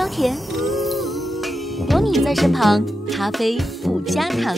高甜，有你在身旁，咖啡不加糖，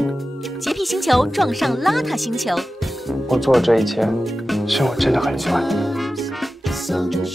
洁癖星球撞上邋遢星球。我做这一切，是我真的很喜欢你。